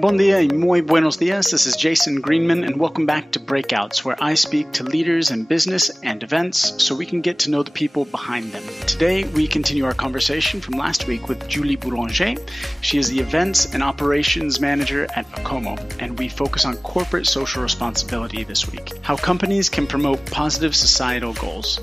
Bon dia y muy buenos dias. This is Jason Greenman, and welcome back to Breakouts, where I speak to leaders in business and events so we can get to know the people behind them. Today, we continue our conversation from last week with Julie Boulanger. She is the events and operations manager at Akommo, and we focus on corporate social responsibility this week how companies can promote positive societal goals.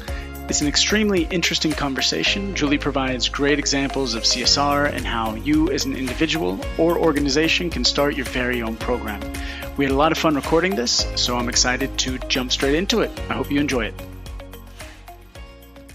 It's an extremely interesting conversation. Julie provides great examples of CSR and how you, as an individual or organization, can start your very own program. We had a lot of fun recording this, so I'm excited to jump straight into it. I hope you enjoy it.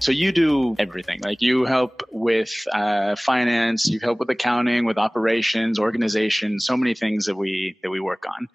So you do everything. Like you help with uh, finance, you help with accounting, with operations, organization, so many things that we that we work on.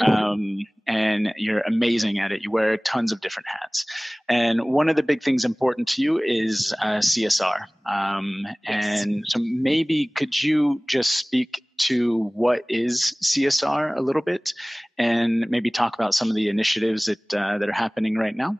Mm-hmm. Um, and you're amazing at it. You wear tons of different hats. And one of the big things important to you is uh, CSR. Um, yes. And so maybe could you just speak to what is CSR a little bit, and maybe talk about some of the initiatives that uh, that are happening right now.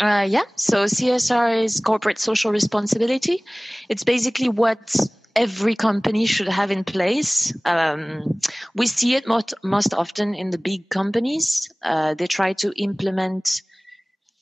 Uh, yeah, so CSR is corporate social responsibility. It's basically what every company should have in place. Um, we see it most, most often in the big companies. Uh, they try to implement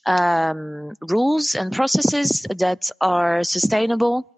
um, rules and processes that are sustainable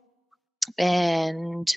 and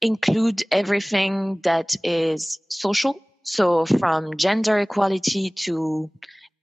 include everything that is social. So, from gender equality to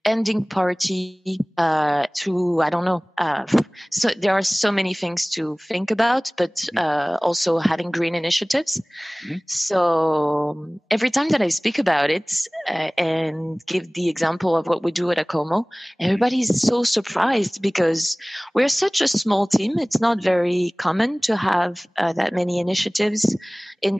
ending poverty uh, to I don't know. Uh, so there are so many things to think about, but mm-hmm. uh, also having green initiatives. Mm-hmm. So every time that I speak about it uh, and give the example of what we do at Akommo, everybody's so surprised because we're such a small team. It's not very common to have uh, that many initiatives in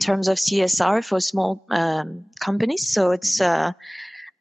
terms of CSR for small um, companies. So it's uh,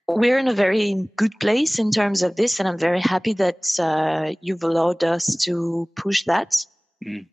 we're in a very good place in terms of this, and I'm very happy that uh, you've allowed us to push that. Mm.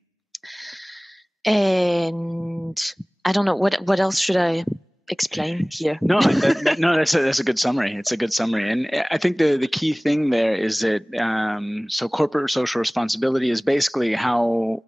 And I don't know what what else should I explain here. No, that, no, that's a, that's a good summary. It's a good summary, and I think the the key thing there is that um, so corporate social responsibility is basically how.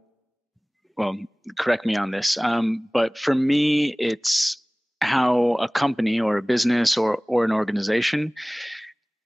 Well, correct me on this, um, but for me, it's how a company or a business or, or an organization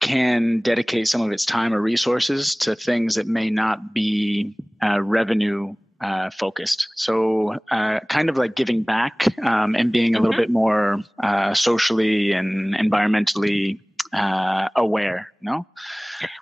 can dedicate some of its time or resources to things that may not be uh, revenue uh, focused. So, uh, kind of like giving back um, and being a mm-hmm. little bit more uh, socially and environmentally uh, aware. No.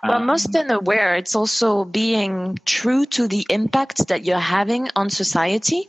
Well, um, most than aware, it's also being true to the impact that you're having on society.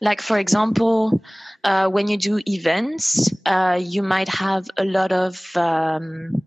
Like, for example, uh, when you do events, uh, you might have a lot of um,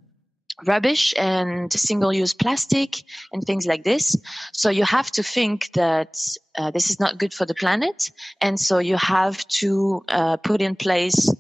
rubbish and single-use plastic and things like this. So you have to think that uh, this is not good for the planet, and so you have to uh, put in place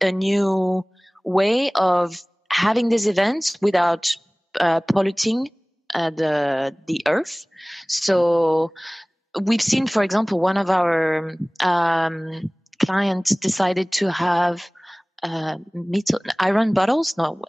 a new way of having these events without uh, polluting uh, the the earth. So we've seen, for example, one of our um, client decided to have uh, metal iron bottles. No,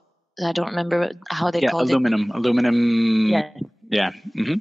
I don't remember how they yeah, called aluminum, it. Aluminum. Aluminum. Yeah. Yeah. Mm-hmm.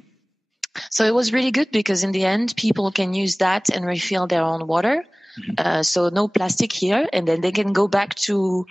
So it was really good because in the end, people can use that and refill their own water. Mm-hmm. Uh, so no plastic here, and then they can go back to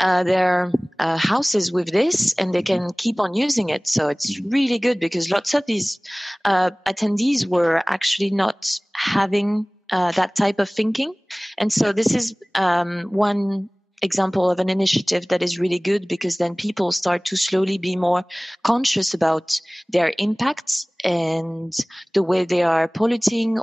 uh, their uh, houses with this, and they can keep on using it. So it's mm-hmm. really good because lots of these uh, attendees were actually not having uh, that type of thinking. And so this is um, one example of an initiative that is really good because then people start to slowly be more conscious about their impacts and the way they are polluting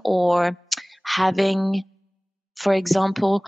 or having, for example,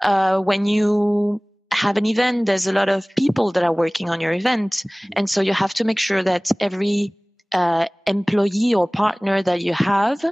uh, when you have an event, there's a lot of people that are working on your event. And so you have to make sure that every uh, employee or partner that you have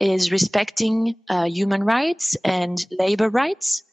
is respecting uh, human rights and labor rights.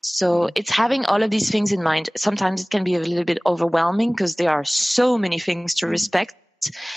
So it's having all of these things in mind. Sometimes it can be a little bit overwhelming because there are so many things to respect.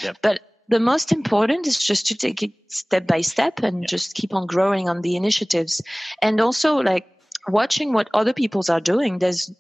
Yep. But the most important is just to take it step by step and yep. just keep on growing on the initiatives. And also like watching what other peoples are doing. There's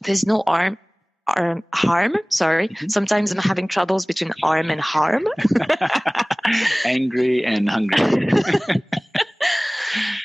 there's no harm arm, harm. Sorry. Mm-hmm. Sometimes I'm having troubles between arm and harm. Angry and hungry.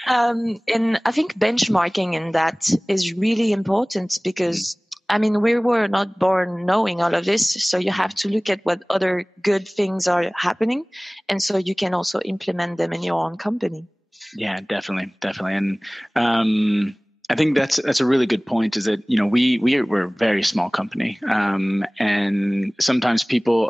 um, and I think benchmarking in that is really important because I mean we were not born knowing all of this, so you have to look at what other good things are happening, and so you can also implement them in your own company. Yeah, definitely, definitely, and um, I think that's that's a really good point. Is that you know we we are, we're a very small company, um, and sometimes people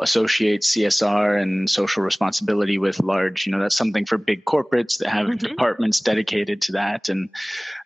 associate CSR and social responsibility with large. You know that's something for big corporates that have mm-hmm. departments dedicated to that. And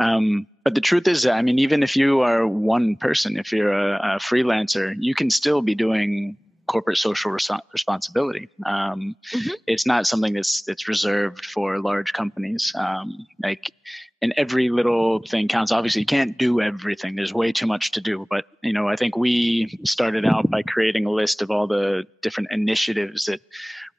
um, but the truth is, I mean, even if you are one person, if you're a, a freelancer, you can still be doing corporate social res- responsibility. Um, mm-hmm. It's not something that's that's reserved for large companies. Um, like and every little thing counts. Obviously, you can't do everything. There's way too much to do. But you know, I think we started out by creating a list of all the different initiatives that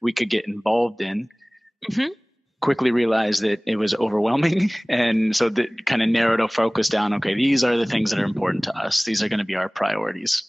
we could get involved in. Mm-hmm. Quickly realized that it was overwhelming, and so that kind of narrowed our focus down. Okay, these are the things that are important to us. These are going to be our priorities.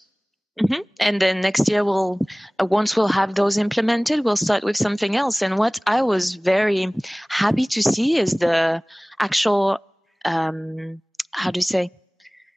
Mm-hmm. And then next year, we'll uh, once we'll have those implemented, we'll start with something else. And what I was very happy to see is the actual um, how do you say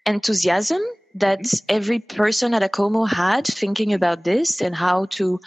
enthusiasm that mm-hmm. every person at Akommo had thinking about this and how to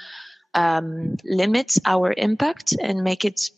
um, limit our impact and make it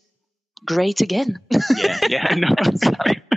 great again. yeah, yeah, no.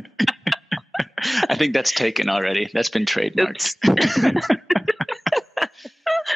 I think that's taken already. That's been trademarked.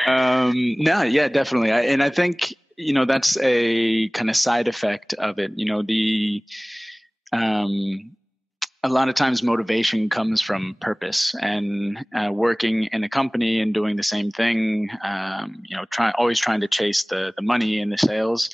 um, no, yeah, definitely. I, and I think you know that's a kind of side effect of it. You know, the um, a lot of times motivation comes from purpose and uh, working in a company and doing the same thing um, you know try, always trying to chase the, the money and the sales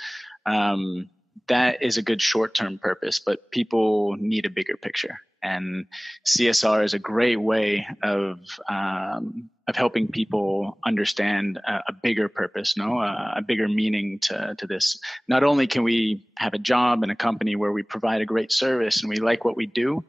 um, that is a good short-term purpose but people need a bigger picture and CSR is a great way of um, of helping people understand a, a bigger purpose, no, a, a, bigger meaning to to this. Not only can we have a job and a company where we provide a great service and we like what we do,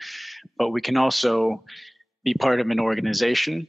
but we can also be part of an organization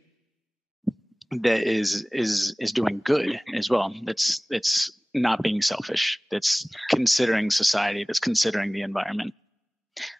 that is is is doing good as well. That's that's not being selfish. That's considering society. That's considering the environment.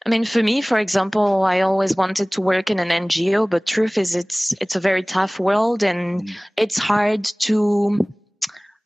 I mean, for me, for example, I always wanted to work in an NGO, but truth is, it's it's a very tough world, and mm. it's hard to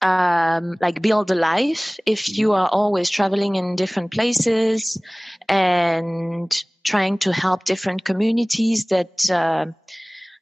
um, like build a life if mm. you are always traveling in different places and trying to help different communities that uh,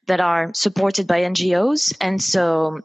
that are supported by NGOs, and so.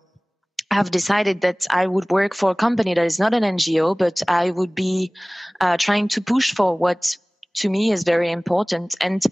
I've decided that I would work for a company that is not an NGO, but I would be uh, trying to push for what to me is very important. And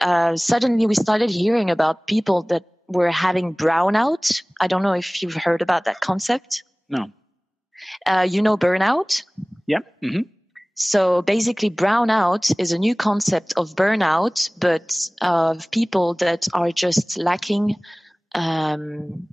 uh, suddenly we started hearing about people that were having brownout. I don't know if you've heard about that concept. No. Uh, you know burnout? Yeah. Mm-hmm. So basically, brownout is a new concept of burnout, but of people that are just lacking um,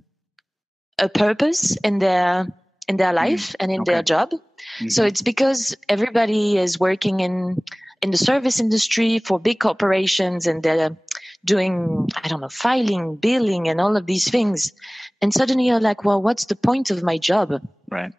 a purpose in their in their life mm-hmm. and in okay. their job. Mm-hmm. So it's because everybody is working in in the service industry for big corporations and they're doing, I don't know, filing, billing, and all of these things. And suddenly you're like, well, what's the point of my job? Right.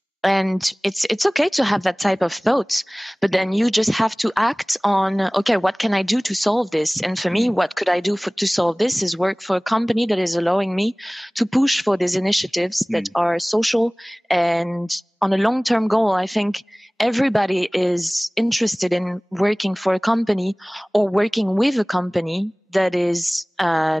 And it's it's okay to have that type of thought, but then you just have to act on okay, what can I do to solve this? And for me, what could I do for, to solve this is work for a company that is allowing me to push for these initiatives mm. that are social and on a long term goal. I think everybody is interested in working for a company or working with a company that is uh,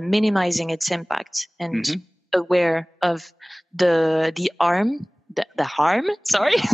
minimizing its impact and mm-hmm. aware of the the harm the, the harm sorry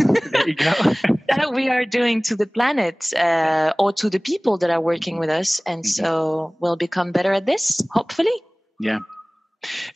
that we are doing to the planet uh, or to the people that are working with us. And mm-hmm. so we'll become better at this hopefully. Yeah.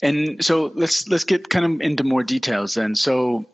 And so let's let's get kind of into more details then. So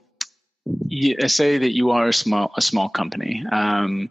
you, say that you are a small a small company um,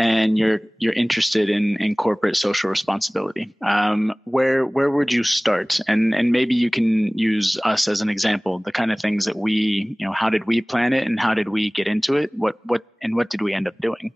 and you're you're interested in in corporate social responsibility. Um, where where would you start? And and maybe you can use us as an example the kind of things that we you know how did we plan it and how did we get into it? What what and what did we end up doing?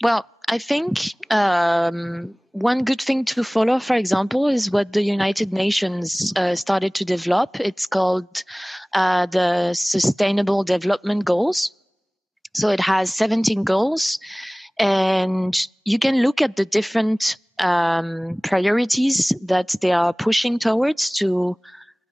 Well i think um, one good thing to follow for example is what the united nations uh, started to develop. It's called uh, the Sustainable Development Goals. So it has 17 goals. And you can look at the different um, priorities that they are pushing towards to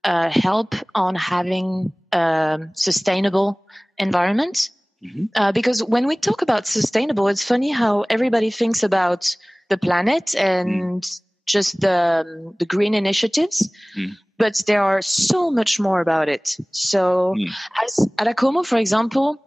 uh, help on having a sustainable environment. Mm-hmm. Uh, because when we talk about sustainable, it's funny how everybody thinks about the planet and mm. just the, um, the green initiatives. Mm. But there are so much more about it. So, mm. as at Akommo, for example,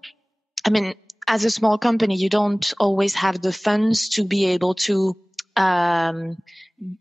I mean, as a small company, you don't always have the funds to be able to um,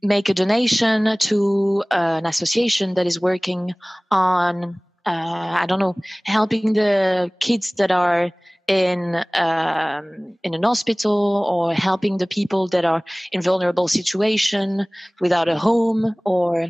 make a donation to uh, an association that is working on, uh, I don't know, helping the kids that are in um, in an hospital or helping the people that are in vulnerable situation without a home or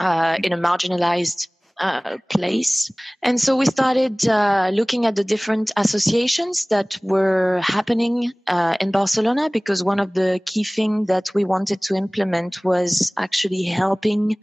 uh, in a marginalized uh, place. And so we started uh, looking at the different associations that were happening uh, in Barcelona because one of the key things that we wanted to implement was actually helping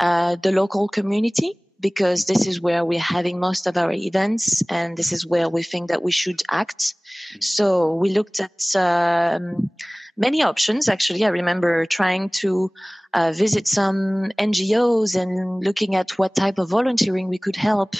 uh, the local community because this is where we're having most of our events and this is where we think that we should act. Mm-hmm. So we looked at um, many options actually. I remember trying to uh, visit some NGOs and looking at what type of volunteering we could help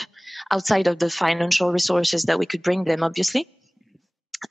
outside of the financial resources that we could bring them, obviously.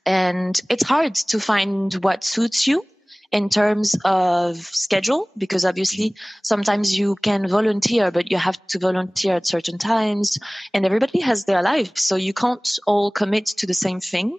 And it's hard to find what suits you in terms of schedule because obviously sometimes you can volunteer but you have to volunteer at certain times and everybody has their life so you can't all commit to the same thing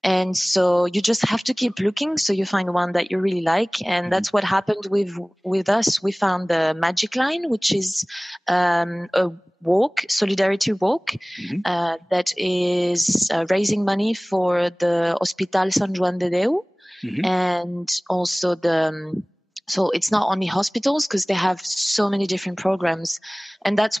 and so you just have to keep looking so you find one that you really like and mm-hmm. that's what happened with with us we found the magic line which is um, a walk solidarity walk mm-hmm. uh, that is uh, raising money for the hospital Sant Joan de Déu mm-hmm. and also the um, so it's not only hospitals because they have so many different programs and that's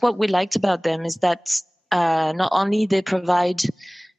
what we liked about them is that uh, not only they provide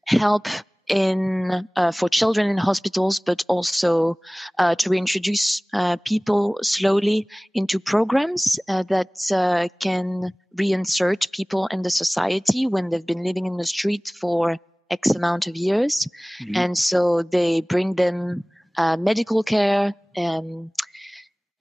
help in uh, for children in hospitals, but also uh, to reintroduce uh, people slowly into programs uh, that uh, can reinsert people in the society when they've been living in the street for X amount of years, mm-hmm. and so they bring them uh, medical care. Um,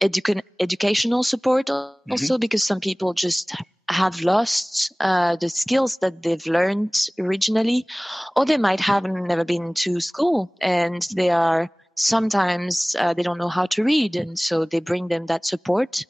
educa- educational support mm-hmm. also mm-hmm. because some people just have lost uh, the skills that they've learned originally, or they might have never been to school and they are sometimes uh, they don't know how to read, and so they bring them that support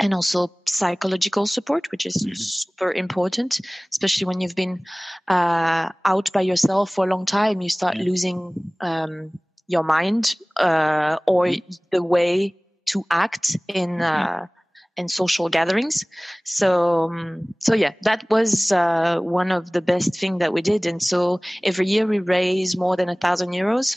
and also psychological support, which is mm-hmm. super important, especially when you've been uh, out by yourself for a long time. You start yeah. losing um, your mind uh, or mm-hmm. the way to act in. Mm-hmm uh, and social gatherings. So, um, so yeah, that was uh, one of the best thing that we did. And so every year we raise more than a thousand euros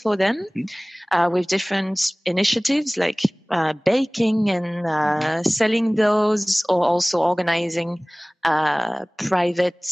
for them. Mm-hmm. Uh, with different initiatives like uh, baking and uh, selling those, or also organizing uh, private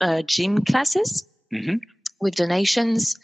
uh, gym classes mm-hmm. with donations.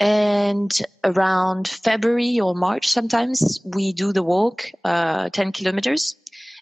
And around February or March, sometimes we do the walk, uh, 10 kilometers.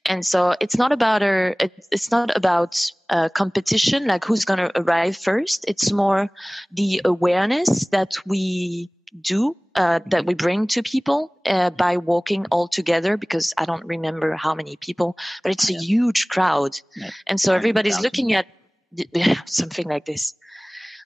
And so it's not about a, it's not about a competition, like who's going to arrive first. It's more the awareness that we do, uh, that we bring to people uh, by walking all together because I don't remember how many people, but it's a huge crowd. Yeah. And so everybody's looking at something like this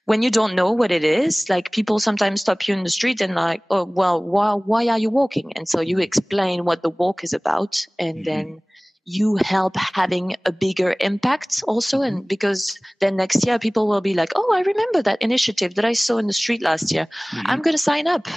when you don't know what it is, like people sometimes stop you in the street and like, oh, well, why, why are you walking? And so you explain what the walk is about and mm-hmm. then you help having a bigger impact also. And mm-hmm. because then next year people will be like, oh, I remember that initiative that I saw in the street last year. Mm-hmm. I'm going to sign up.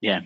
Yeah.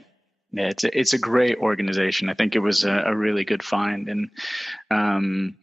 Yeah, it's a, it's a great organization. I think it was a, a really good find, and um,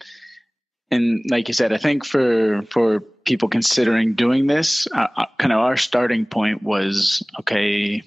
and like you said, I think for for people considering doing this, uh, uh kind of our starting point was okay,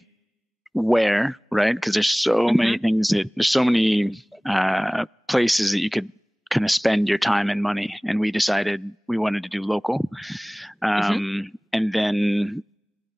where right? Because there's so mm-hmm. many things that there's so many uh, places that you could kind of spend your time and money, and we decided we wanted to do local, mm-hmm. um, mm-hmm. and then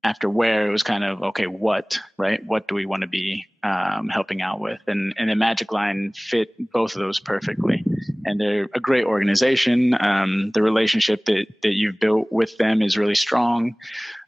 after where it was kind of okay what right what do we want to be um, helping out with and and the magic line fit both of those perfectly and they're a great organization. Um, the relationship that that you've built with them is really strong.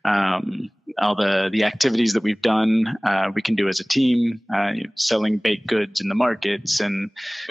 Um, all the the activities that we've done, uh, we can do as a team, uh, selling baked goods in the markets and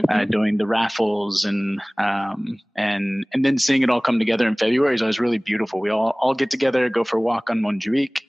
uh, mm-hmm. doing the raffles and um, and and then seeing it all come together in February is always really beautiful. We all all get together, go for a walk on Montjuic.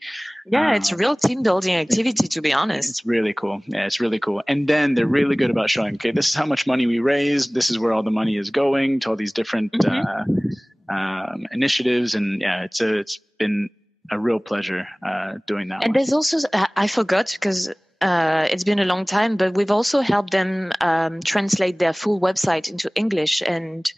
Yeah, it's a real team building activity, to be honest. It's really cool. Yeah, it's really cool. And then they're really good about showing, okay, this is how much money we raised. This is where all the money is going to all these different mm-hmm. uh, um, initiatives. And yeah, it's a, it's been a real pleasure uh, doing that. And one. there's also I forgot because uh, it's been a long time, but we've also helped them um, translate their full website into English. And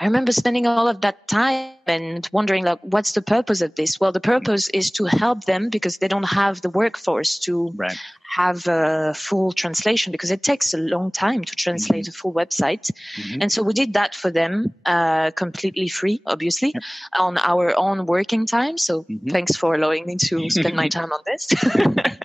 I remember spending all of that time and wondering, like, what's the purpose of this? Well, the purpose is to help them because they don't have the workforce to right. have a full translation because it takes a long time to translate mm-hmm. a full website. Mm-hmm. And so we did that for them, uh, completely free, obviously, yep. on our own working time. So mm-hmm. thanks for allowing me to spend my time on this.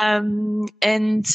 um, and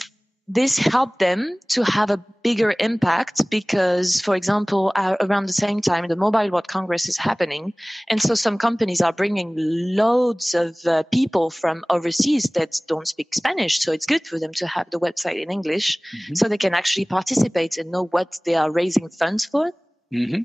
this helped them to have a bigger impact because, for example, uh, around the same time, the Mobile World Congress is happening. And so some companies are bringing loads of uh, people from overseas that don't speak Spanish. So it's good for them to have the website in English mm-hmm. so they can actually participate and know what they are raising funds for. Mm-hmm.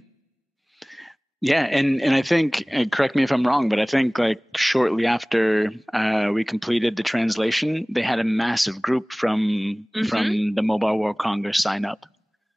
Yeah, and and I think correct me if I'm wrong, but I think like shortly after uh, we completed the translation, they had a massive group from mm-hmm. from the Mobile World Congress sign up.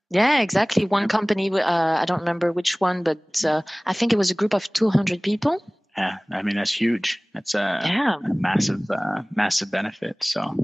Yeah, exactly. One company, uh, I don't remember which one, but uh, I think it was a group of 200 people yeah, I mean that's huge. That's a, yeah. a massive, uh, massive benefit. So,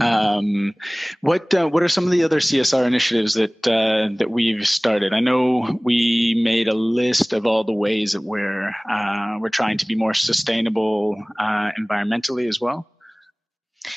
um, what uh, what are some of the other CSR initiatives that uh, that we've started? I know we made a list of all the ways that we're uh, we're trying to be more sustainable uh, environmentally as well.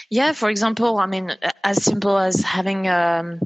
Yeah, for example, I mean, as simple as having um,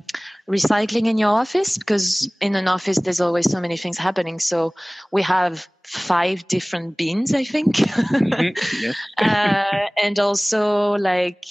recycling in your office, because in an office there's always so many things happening. So we have five different bins, I think, mm-hmm. uh, and also like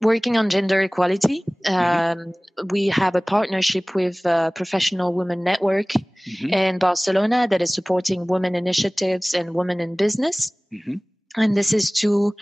working on gender equality. Mm-hmm. Um, we have a partnership with a Professional Women Network mm-hmm. in Barcelona that is supporting women initiatives and women in business. Mm-hmm. And this is to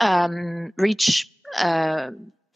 um, reach uh,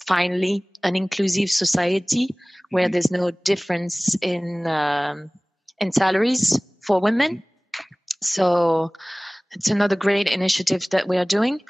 finally an inclusive society where mm-hmm. there's no difference in um, in salaries for women. So it's another great initiative that we are doing.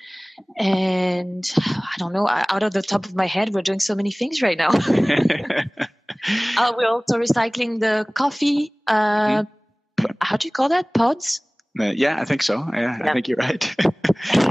And I don't know, out of the top of my head, we're doing so many things right now. uh, we're also recycling the coffee. Uh, mm-hmm. How do you call that? Pods? Uh, yeah, I think so. Yeah, yeah. I think you're right.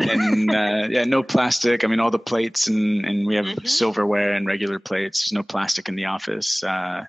and uh, yeah, no plastic. I mean, all the plates and and we have mm-hmm. silverware and regular plates. There's no plastic in the office. Uh,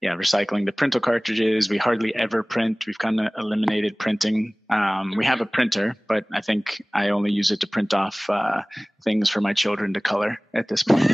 yeah, recycling the printer cartridges. We hardly ever print. We've kind of eliminated printing. Um, mm-hmm. We have a printer, but I think I only use it to print off uh, things for my children to color at this point.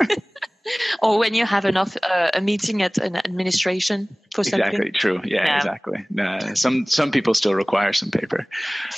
or when you have enough uh, a meeting at an administration for something. Exactly true. Yeah, yeah. exactly. Uh, some some people still require some paper.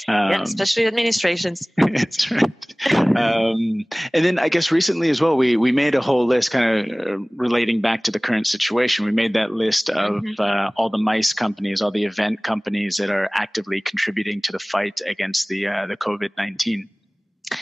Um, yeah, especially administrations. that's right. Um, and then I guess recently as well, we we made a whole list, kind of uh, relating back to the current situation. We made that list of mm-hmm. uh, all the MICE companies, all the event companies that are actively contributing to the fight against the uh, the COVID nineteen.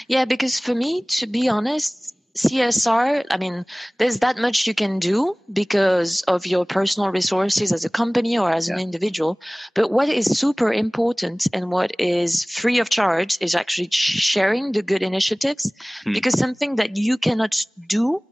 Yeah, because for me, to be honest, CSR, I mean, there's that much you can do because of your personal resources as a company or as yeah. an individual. But what is super important and what is free of charge is actually sharing the good initiatives hmm. because something that you cannot do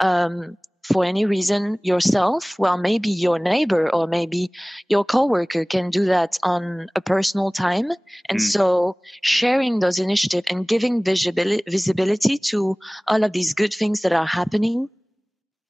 um, for any reason yourself, well, maybe your neighbor or maybe your coworker can do that on a personal time. And mm. so sharing those initiatives and giving visibility, visibility to all of these good things that are happening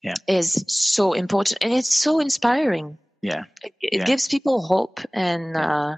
yeah. is so important. And it's so inspiring. Yeah. It, it yeah. gives people hope and, uh,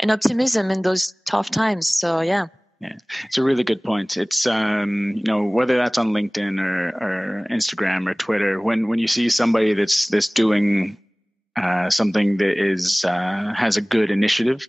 and optimism in those tough times. So yeah. Yeah, it's a really good point. It's um, you know whether that's on LinkedIn or, or Instagram or Twitter. When when you see somebody that's that's doing uh, something that is uh, has a good initiative,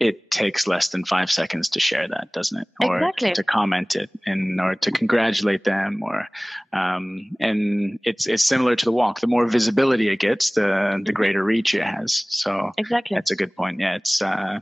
it takes less than five seconds to share that, doesn't it? Or exactly. to comment it and or to congratulate them or um, and it's it's similar to the walk. The more visibility it gets, the the greater reach it has. So exactly. that's a good point. Yeah, it's uh,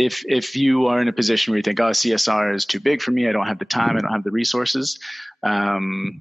if if you are in a position where you think, oh, CSR is too big for me, I don't have the time, I don't have the resources, um,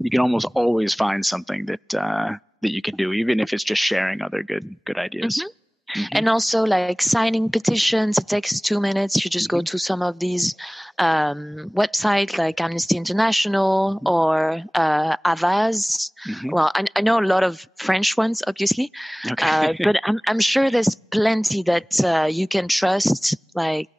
you can almost always find something that uh, that you can do, even if it's just sharing other good good ideas. Mm-hmm. Mm-hmm. And also, like signing petitions, it takes two minutes. You just mm-hmm. go to some of these um, websites like Amnesty International or uh, Avaaz. Mm-hmm. Well, I, I, know a lot of French ones, obviously, okay. uh, but I'm, I'm, sure there's plenty that uh, you can trust like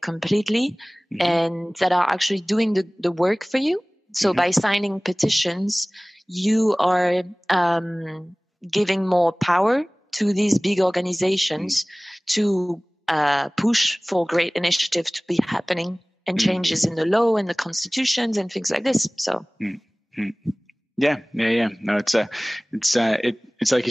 completely mm-hmm. and that are actually doing the, the work for you. So mm-hmm. by signing petitions, you are um, giving more power to these big organizations to uh, push for great initiatives to be happening and mm. changes in the law and the constitutions and things like this. So. Mm-hmm. Yeah, yeah, yeah. No, it's uh, it's uh, it, it's like you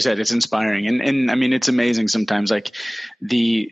said, it's inspiring, and and I mean, it's amazing sometimes. Like the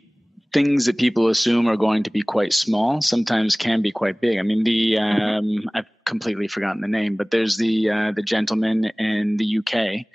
things that people assume are going to be quite small sometimes can be quite big. I mean, the um, I've completely forgotten the name, but there's the uh, the gentleman in the UK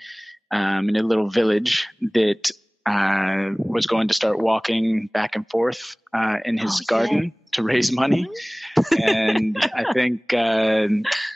um, in a little village that uh, was going to start walking back and forth uh, in his oh, garden yeah. to raise money. and I think uh,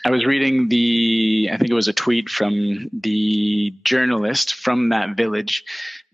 I was reading the, I think it was a tweet from the journalist from that village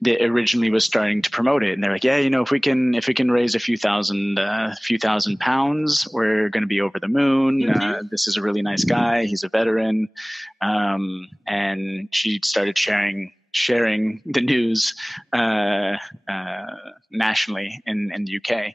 that originally was starting to promote it. And they're like yeah you know if we can if we can raise a few thousand uh, few thousand pounds we're going to be over the moon. Mm-hmm. uh, this is a really nice guy. He's a veteran. Um, and she started sharing sharing the news uh, uh nationally in, in the uk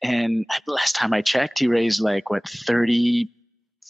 and last time i checked he raised like what 30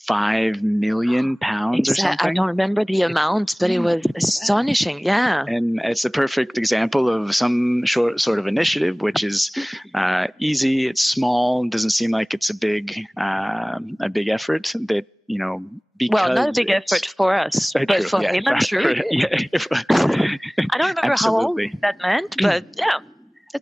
five million pounds exactly. or something. I don't remember the amount, but it was astonishing. Yeah. And it's a perfect example of some short sort of initiative, which is uh, easy. It's small. Doesn't seem like it's a big um, a big effort. That you know. well, not a big effort for us, but true. for yeah. him, I'm sure. yeah. I don't remember how old that meant, but yeah.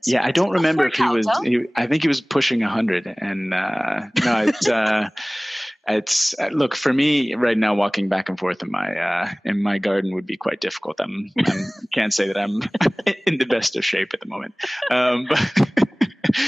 yeah, I don't remember if he was. He, I think he was pushing a hundred, and uh, no, it's uh, it's uh, look for me right now walking back and forth in my uh, in my garden would be quite difficult. I'm, i can't say that i'm in the best of shape at the moment. Um, but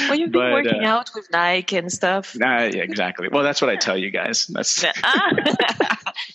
well you've been but, working uh, out with nike and stuff. Uh, yeah exactly. Well that's what i tell you guys. That's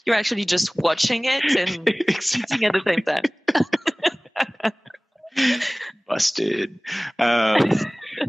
you're actually just watching it and exactly. at the same time. Busted. Um,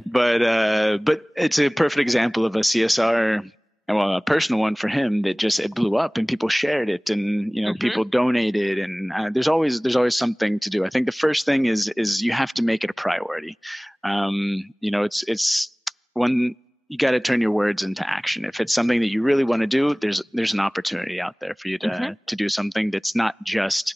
but uh, but it's a perfect example of a csr well, a personal one for him that just it blew up and people shared it and you know mm-hmm. people donated and uh, there's always there's always something to do. I think the first thing is is you have to make it a priority. Um, you know, it's it's one you got to turn your words into action. If it's something that you really want to do, there's there's an opportunity out there for you to mm-hmm. to do something that's not just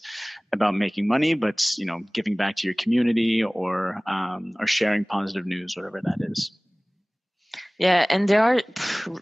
about making money, but you know, giving back to your community or um, or sharing positive news, whatever that is. Yeah, and there are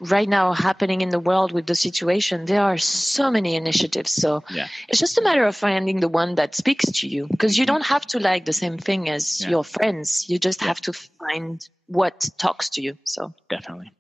right now happening in the world with the situation. There are so many initiatives. So yeah. it's just a matter of finding the one that speaks to you because you don't have to like the same thing as yeah. your friends. You just yeah. have to find what talks to you. So definitely.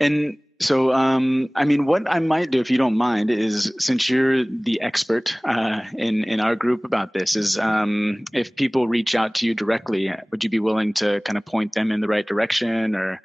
And so, um, I mean, what I might do, if you don't mind, is since you're the expert uh, in in our group about this, is um, if people reach out to you directly, would you be willing to kind of point them in the right direction, or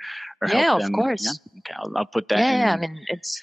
yeah, of course. Yeah? Okay, I'll, I'll, put that. Yeah, in. I mean, it's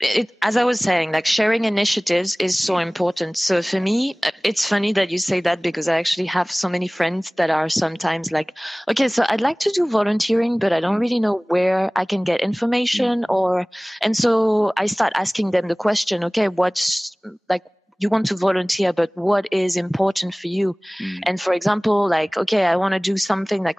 it, as I was saying, like sharing initiatives is so important. So for me, uh, it's funny that you say that because I actually have so many friends that are sometimes like, okay, so I'd like to do volunteering, but I don't really know where I can get information or, and so I start asking them the question, okay, what's like, you want to volunteer, but what is important for you? Mm. And for example, like, okay, I want to do something like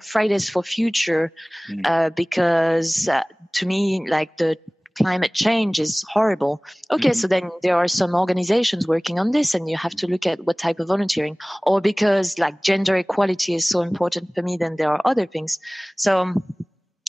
Fridays for Future, mm. uh, because uh, to me, like the climate change is horrible. Okay, mm-hmm. so then there are some organizations working on this, and you have to look at what type of volunteering. Or because like gender equality is so important for me, then there are other things. So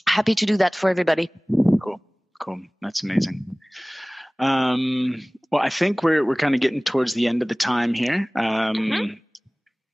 happy to do that for everybody. Cool, cool. That's amazing. Um, well, I think we're we're kind of getting towards the end of the time here. Um, mm-hmm.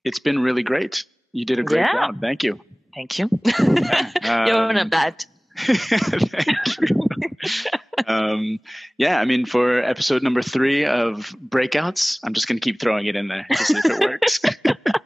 It's been really great. You did a great yeah. job. Thank you. Thank you. You're on a um, bad. Thank you. um, yeah, I mean, for episode number three of breakouts, I'm just going to keep throwing it in there to see if it works.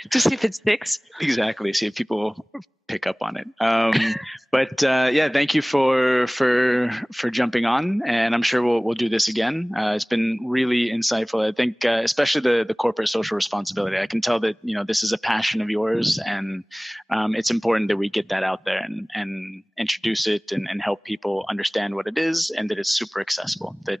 to see if it sticks. Exactly. See if people pick up on it. Um, but uh, yeah, thank you for for for jumping on, and I'm sure we'll we'll do this again. Uh, it's been really insightful. I think, uh, especially the the corporate social responsibility. I can tell that you know this is a passion of yours, and um, it's important that we get that out there and and introduce it and, and help people understand what it is, and that it's super accessible that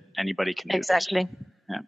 anybody can use. exactly. Yeah.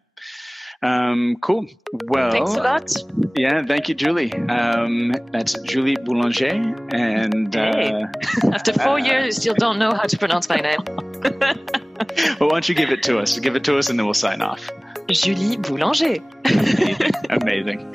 Um, cool. Well, thanks a lot. Yeah, thank you, Julie. Um, that's Julie Boulanger. And hey. uh, after four uh, years, you still don't know how to pronounce my name. well, why don't you give it to us? Give it to us, and then we'll sign off. Julie Boulanger. Amazing. Amazing.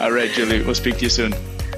All right, Julie. We'll speak to you soon.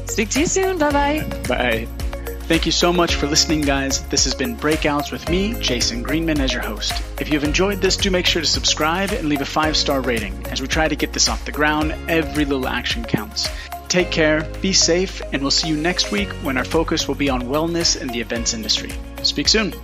Speak to you soon. Bye-bye. Bye. Thank you so much for listening, guys. This has been Breakouts with me, Jason Greenman, as your host. If you've enjoyed this, do make sure to subscribe and leave a five star rating. As we try to get this off the ground, every little action counts. Take care, be safe, and we'll see you next week when our focus will be on wellness in the events industry. Speak soon.